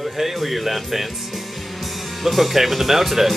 Oh hey all you Laon fans. Look what came in the mail today.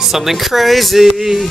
Something crazy!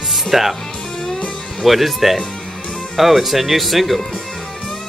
Stop. What is that? Oh, it's our new single.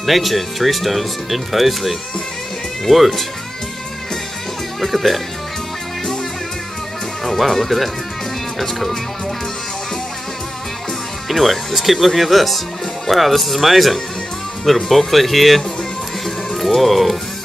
Nature, Three Stones in Paisley. Woot! Look at that. Oh wow, look at that. That's cool. Anyway, let's keep looking at this. Wow, this is amazing. Little booklet here. Whoa.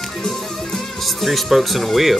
It's three spokes and a wheel.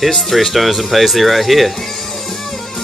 Here's three stones and paisley right here.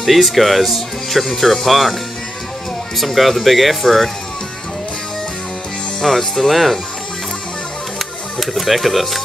These guys tripping through a park. Some guy with a big afro. Oh, it's the lamb. Look at the back of this.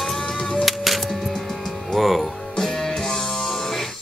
Whoa.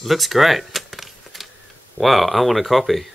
Looks great. Wow, I want a copy.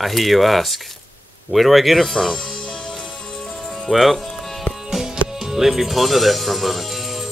I hear you ask. Where do I get it from? Well, let me ponder that for a moment.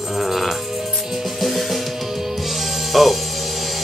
Ah. Oh,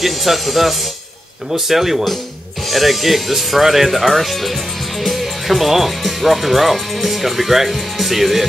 get in touch with us and we'll sell you one at our gig this Friday at the Irishman. Come along, rock and roll. It's going to be great. See you there.